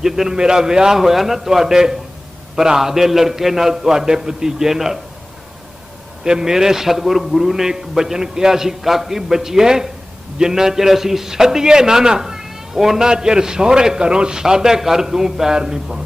ਜਿੱਦਨ ਮੇਰਾ ਵਿਆਹ ਹੋਇਆ ਨਾ ਤੁਹਾਡੇ ਭਰਾ ਦੇ ਲੜਕੇ ਨਾਲ, ਤੁਹਾਡੇ ਭਤੀਜੇ ਨਾਲ, ਤੇ ਮੇਰੇ ਸਤਿਗੁਰ ਗੁਰੂ ਨੇ ਇੱਕ ਬਚਨ ਕਿਹਾ ਸੀ, ਕਾਕੀ ਬਚੀਏ, ਜਿੰਨਾ ਚਿਰ ਅਸੀਂ ਸਦੀਏ ਨਾ ਨਾ ਉਹਨਾਂ ਚਿਰ ਸਹੁਰੇ ਘਰੋਂ ਸਾਡੇ ਘਰ ਤੂੰ ਪੈਰ ਨਹੀਂ ਪਾਉਣਾ।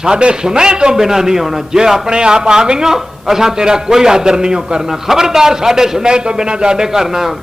ਸਾਡੇ ਸੁਨੇ ਤੋਂ ਬਿਨਾ ਨਹੀਂ ਆਉਣਾ। ਜੇ ਆਪਣੇ ਆਪ ਆ ਗਈਓ ਅਸਾਂ ਤੇਰਾ ਕੋਈ ਆਦਰ ਨਹੀਂ ਉਹ ਕਰਨਾ। ਖਬਰਦਾਰ ਸਾਡੇ ਸੁਨੇ ਤੋਂ ਬਿਨਾ ਸਾਡੇ ਘਰ ਨਾ ਆਉਣਾ।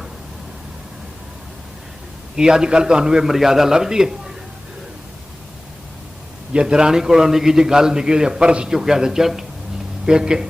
ਕੀ ਅੱਜ ਕੱਲ ਤੁਹਾਨੂੰ ਇਹ ਮਰਿਆਦਾ ਲੱਭਦੀ ਹੈ ਜੇ ਦਰਾਣੀ ਕੋਲੋਂ ਨਿੱਕੀ ਜੀ ਗੱਲ ਨਿਕਲੀ ਹੈ, ਪਰਸ ਚੁੱਕਿਆ ਤੇ ਚੱਟ ਪੇਕੇ।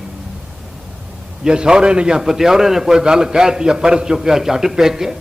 ਜੇ ਸਹੁਰੇ ਨੇ ਜਾਂ ਪਤਿਆਉਰੇ ਨੇ ਕੋਈ ਗੱਲ ਕਹਿਤੀ ਜਾਂ ਪਰਸ ਚੁੱਕਿਆ ਝੱਟ ਪੇਕੇ।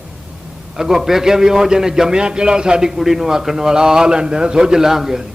ਅੱਗੋਂ ਪੇਕੇ ਵੀ ਉਹ ਜਿਹਨੇ ਜੰਮਿਆ ਕਿਹੜਾ ਸਾਡੀ ਕੁੜੀ ਨੂੰ ਆਖਣ ਵਾਲਾ? ਆ ਲੈਂਦੇ ਨੇ ਸੁੱਝ ਲਾਂਗੇ ਅਸੀਂ।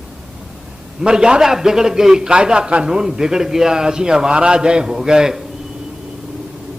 ਮਰਜ਼ਾਦਾ ਵਿਗੜ ਗਈ ਕਾਇਦਾ ਕਾਨੂੰਨ ਵਿਗੜ ਗਿਆ ਅਸੀਂ ਆਵਾਰਾ ਜੈ ਹੋ ਗਏ।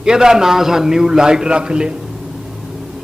ਇਹਦਾ ਨਾਂ ਸਾ ਨਿਊ ਲਾਈਟ ਰੱਖ ਲਿਆ।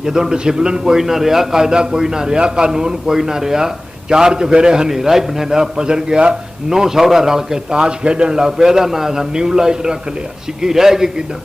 ਜਦੋਂ ਡਿਸਪਲਿਨ ਕੋਈ ਨਾ ਰਿਹਾ ਕਾਇਦਾ ਕੋਈ ਨਾ ਰਿਹਾ ਕਾਨੂੰਨ ਕੋਈ ਨਾ ਰਿਹਾ ਚਾਰ ਚਫੇਰੇ ਹਨੇਰਾ ਹੀ ਬਣੇਦਾ ਪਸਰ ਗਿਆ, ਨੋ ਸੌਰਾ ਰਲ ਕੇ ਤਾਸ਼ ਖੇਡਣ ਲੱਗ ਪਿਆ, ਇਹਦਾ ਨਾਂ ਸਾ ਨਿਊ ਲਾਈਟ ਰੱਖ ਲਿਆ। ਸਿੱਖੀ ਰਹਿ ਗਈ ਕਿਦਾਂ?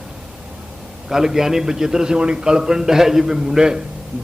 ਕੱਲ ਗਿਆਨੀ ਬਚਿੱਤਰ ਸਿੰਘ ਹੋਣੀ ਕਲਪੰਡ ਹੈ ਜਿਵੇਂ ਮੁੰਡੇ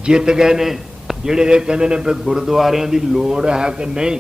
ਜਿੱਤ ਗਏ ਨੇ। ਜਿਹੜੇ ਇਹ ਕਹਿੰਦੇ ਨੇ ਵੀ ਗੁਰਦੁਆਰਿਆਂ ਦੀ ਲੋੜ ਹੈ ਕਿ ਨਹੀਂ,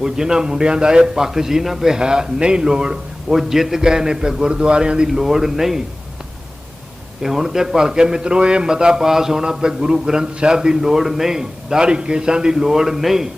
ਉਹ ਜਿਨ੍ਹਾਂ ਮੁੰਡਿਆਂ ਦਾ ਇਹ ਪੱਖ ਸੀ ਨਾ ਵੀ ਹੈ ਨਹੀਂ ਲੋੜ, ਉਹ ਜਿੱਤ ਗਏ ਨੇ ਵੀ ਗੁਰਦੁਆਰਿਆਂ ਦੀ ਲੋੜ ਨਹੀਂ। ਤੇ ਹੁਣ ਤੇ ਭਲਕੇ ਮਿੱਤਰੋ, ਇਹ ਮਤਾ ਪਾਸ ਹੋਣਾ ਪਏ ਗੁਰੂ ਗ੍ਰੰਥ ਸਾਹਿਬ ਦੀ ਲੋੜ ਨਹੀਂ, ਦਾੜੀ ਕੇਸਾਂ ਦੀ ਲੋੜ ਨਹੀਂ।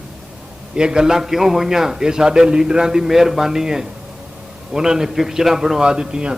ਇਹ ਗੱਲਾਂ ਕਿਉਂ ਹੋਈਆਂ? ਇਹ ਸਾਡੇ ਲੀਡਰਾਂ ਦੀ ਮਿਹਰਬਾਨੀ ਹੈ। ਉਹਨਾਂ ਨੇ ਪਿਕਚਰਾਂ ਬਣਵਾ ਦਿੱਤੀਆਂ।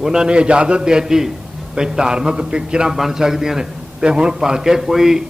ਉਹਨਾਂ ਨੇ ਇਜਾਜ਼ਤ ਦੇ ਦਿੱਤੀ ਵੀ ਧਾਰਮਿਕ ਪਿਕਚਰਾਂ ਬਣ ਸਕਦੀਆਂ ਨੇ। ਤੇ ਹੁਣ ਭਲਕੇ ਕੋਈ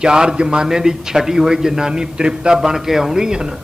ਚਾਰ ਜਮਾਨੇ ਦੀ ਛਟੀ ਹੋਈ ਜਨਾਨੀ ਤ੍ਰਿਪਤਾ ਬਣ ਕੇ ਆਉਣੀ ਹੈ ਨਾ।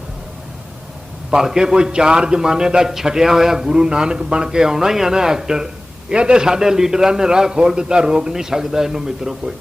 ਭਲਕੇ ਕੋਈ ਚਾਰ ਜਮਾਨੇ ਦਾ ਛਟਿਆ ਹੋਇਆ ਗੁਰੂ ਨਾਨਕ ਬਣ ਕੇ ਆਉਣਾ ਹੀ ਹੈ ਨਾ ਐਕਟਰ। ਇਹ ਤੇ ਸਾਡੇ ਲੀਡਰਾਂ ਨੇ ਰਾਹ ਖੋਲ ਦਿੱਤਾ, ਰੋਕ ਨਹੀਂ ਸਕਦਾ ਇਹਨੂੰ ਮਿੱਤਰੋ ਕੋਈ।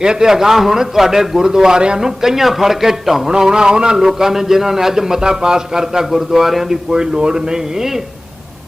ਇਹ ਤੇ ਅਗਾਹ ਹੁਣ ਤੁਹਾਡੇ ਗੁਰਦੁਆਰਿਆਂ ਨੂੰ ਕਈਆਂ ਫੜ ਕੇ ਢਾਉਣ ਆਉਣਾ, ਉਹਨਾਂ ਲੋਕਾਂ ਨੇ ਜਿਨ੍ਹਾਂ ਨੇ ਅੱਜ ਮਤਾ ਪਾਸ ਕਰਤਾ ਗੁਰਦੁਆਰਿਆਂ ਦੀ ਕੋਈ ਲੋੜ ਨਹੀਂ।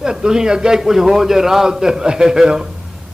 ਤੇ ਤੁਸੀਂ ਅੱਗੇ ਹੀ ਕੁਝ ਹੋ ਜੇ ਰਾਹ ਉੱਤੇ ਪਏ ਹੋ।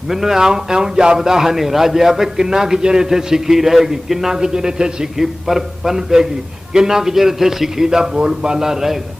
ਮੈਨੂੰ ਐਉਂ ਐਉਂ ਜਾਪਦਾ ਹਨੇਰਾ ਜਿਹਾ ਵੀ ਕਿੰਨਾ ਕੁ ਚਿਰ ਇੱਥੇ ਸਿੱਖੀ ਰਹੇਗੀ, ਕਿੰਨਾ ਕੁ ਚਿਰ ਇੱਥੇ ਸਿੱਖੀ ਪਰ ਪਨ ਪਨਪੇਗੀ ਕਿੰਨਾ ਕੁ ਚਿਰ ਇੱਥੇ ਸਿੱਖੀ ਦਾ ਬੋਲ ਬਾਲਾ ਰਹੇਗਾ।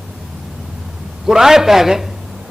ਕੁਰਾਏ ਪੈ ਗਏ।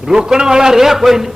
ਰੋਕਣ ਵਾਲਾ ਰਿਹਾ ਕੋਈ ਨਹੀਂ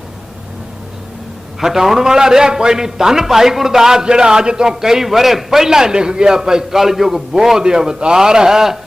ਹਟਾਉਣ ਵਾਲਾ ਰਿਹਾ ਕੋਈ ਨਹੀਂ ਧੰਨ ਭਾਈ ਗੁਰਦਾਸ ਜਿਹੜਾ ਅੱਜ ਤੋਂ ਕਈ ਵਰੇ ਪਹਿਲਾਂ ਹੀ ਲਿਖ ਗਿਆ ਭਾਈ ਕਲਯੁਗ ਬੋਧ ਅਵਤਾਰ ਹੈ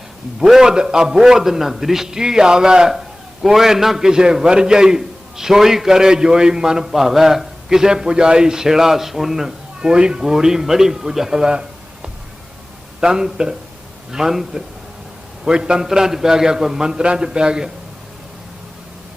ਬੋਧ ਅਬੋਧ ਨ ਦ੍ਰਿਸ਼ਟੀ ਆਵੇ ਕੋਈ ਨਾ ਕਿਸੇ ਵਰਜਈ ਸੋਈ ਕਰੇ ਜੋਈ ਮਨ ਭਾਵੈ ਕਿਸੇ ਪੁਜਾਈ ਛੇੜਾ ਸੁਨ ਕੋਈ ਗੋਰੀ ਮੜੀ ਪੁਜਾਵੇ ਤੰਤਰ ਮੰਤ ਕੋਈ ਤੰਤਰਾਂ 'ਚ ਪੈ ਗਿਆ ਕੋਈ ਮੰਤਰਾਂ 'ਚ ਪੈ ਗਿਆ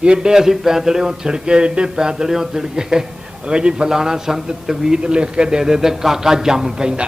ਏਡੇ ਅਸੀਂ ਪੈਂਤੜਿਓਂ ਥਿੜਕੇ, ਏਡੇ ਪੈਂਤੜਿਓਂ ਥਿੜਕੇ। ਅਗੇ ਜੀ ਫਲਾਣਾ ਸੰਤ ਤਵੀਤ ਲਿਖ ਕੇ ਦੇ ਦੇ ਤੇ ਕਾਕਾ ਜੰਮ ਪੈਂਦਾ।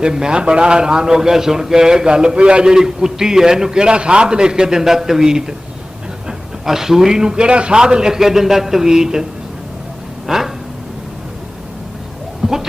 ਤੇ ਮੈਂ ਬੜਾ ਹੈਰਾਨ ਹੋ ਗਿਆ ਸੁਣ ਕੇ, ਇਹ ਗੱਲ ਪਈ ਆ ਜਿਹੜੀ ਕੁੱਤੀ ਹੈ, ਇਹਨੂੰ ਕਿਹੜਾ ਸਾਧ ਲਿਖ ਕੇ ਦਿੰਦਾ ਤਵੀਤ? ਆ ਨੂੰ ਕਿਹੜਾ ਸਾਧ ਲਿਖ ਕੇ ਦਿੰਦਾ ਤਵੀਤ ਹੈ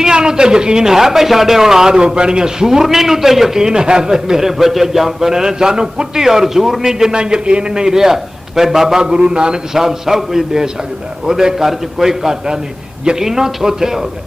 ਕੁੱਤੀਆਂ ਨੂੰ ਤਾਂ ਯਕੀਨ ਹੈ ਬਈ ਸਾਡੇ ਔਲਾਦ ਹੋ ਪੈਣੀਆਂ, ਸੂਰਨੀ ਨੂੰ ਤਾਂ ਯਕੀਨ ਹੈ ਬਈ ਮੇਰੇ ਬੱਚੇ ਜੰਮ ਪੈਣੇ ਨੇ। ਸਾਨੂੰ ਕੁੱਤੀ ਔਰ ਸੂਰਨੀ ਜਿੰਨਾ ਯਕੀਨ ਨਹੀਂ ਰਿਹਾ ਭਈ ਬਾਬਾ ਗੁਰੂ ਨਾਨਕ ਸਾਹਿਬ ਸਭ ਕੁਝ ਦੇ ਸਕਦਾ। ਉਹਦੇ ਘਰ 'ਚ ਕੋਈ ਘਾਟਾ ਨਹੀਂ। ਯਕੀਨੋਂ ਥੋਥੇ ਹੋ ਗਏ।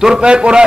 ਤੁਰ ਪਏ ਕੋਰਾ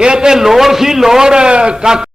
ਇਹ ਤੇ ਲੋੜ ਸੀ, ਲੋੜ ਕਾ